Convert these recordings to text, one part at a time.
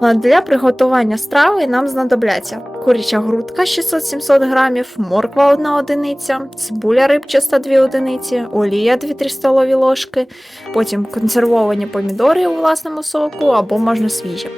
Для приготування страви нам знадобляться куряча грудка 600-700 грамів, морква 1 одиниця, цибуля рибчаста 2 одиниці, олія 2-3 столові ложки, потім консервовані помідори у власному соку або можна свіжі.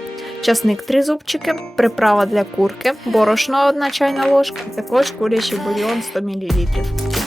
Часник 3 зубчики, приправа для курки, борошно 1 чайна ложка, також курячий бульйон 100 мл.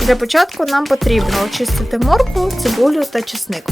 Для початку нам потрібно очистити моркву, цибулю та чесник.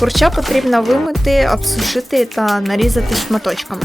Курча потрібно вимити, обсушити та нарізати шматочками.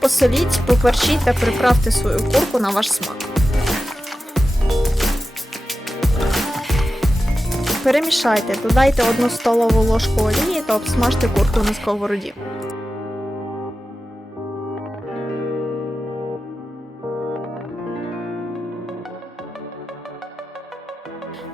Посоліть, поперчіть та приправте свою курку на ваш смак. Перемішайте, додайте 1 столову ложку олії та обсмажте курку на сковороді.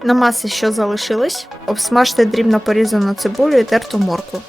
На маси, що залишилось, обсмажте дрібно порізану цибулю і терту моркву.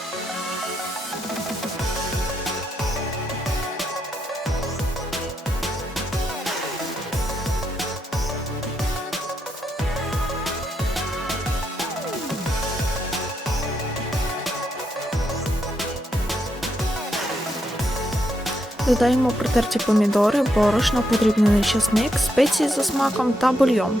Додаємо протерті помідори, борошно, подрібнений чесник, спеції за смаком та бульйон.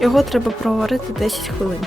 Його треба проварити 10 хвилин.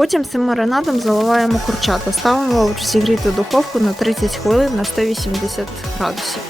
Потім цим маринадом заливаємо курчата, ставимо в розігріту духовку на 30 хвилин на 180 градусів.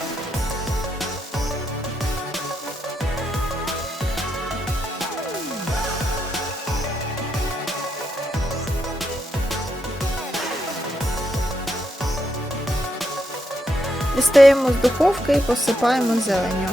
Дістаємо з духовки і посипаємо зеленню.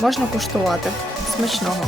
Можна куштувати. Смачного!